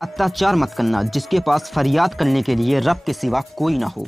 अत्याचार मत करना, जिसके पास फरियाद करने के लिए रब के सिवा कोई ना हो।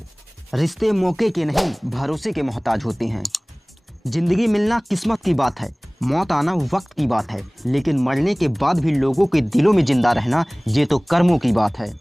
रिश्ते मौके के नहीं, भरोसे के मोहताज होते हैं। ज़िंदगी मिलना किस्मत की बात है, मौत आना वक्त की बात है, लेकिन मरने के बाद भी लोगों के दिलों में ज़िंदा रहना, ये तो कर्मों की बात है।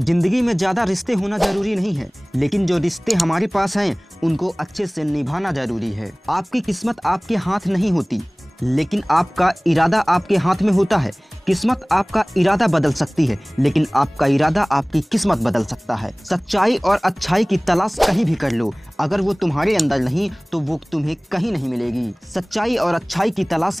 ज़िंदगी में ज़्यादा रिश्ते होना ज़रूरी नहीं है, लेकिन जो रिश्ते हमारे पास हैं, उनको अच्छे से निभाना ज़रूरी है। आपकी किस्मत आपके हाथ नहीं होती लेकिन आपका इरादा आपके हाथ में होता है। किस्मत आपका इरादा बदल सकती है, लेकिन आपका इरादा आपकी किस्मत बदल सकता है। सच्चाई और अच्छाई की तलाश कहीं भी कर लो। अगर वो तुम्हारे अंदर नहीं तो वो तुम्हें कहीं नहीं मिलेगी। सच्चाई और अच्छाई की तलाश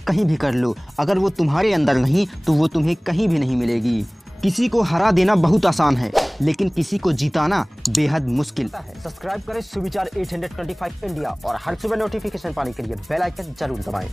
कहीं भी कर लो। अगर वो तुम्हारे अंदर नहीं तो वो तुम्हें कहीं भी नहीं मिलेगी। किसी को हरा देना बहुत आसान है, लेकिन किसी को जिताना बेहद मुश्किल है। सब्सक्राइब करें सुविचार 825 इंडिया और हर सुबह नोटिफिकेशन पाने के लिए बेल आइकन ज़रूर दबाएँ।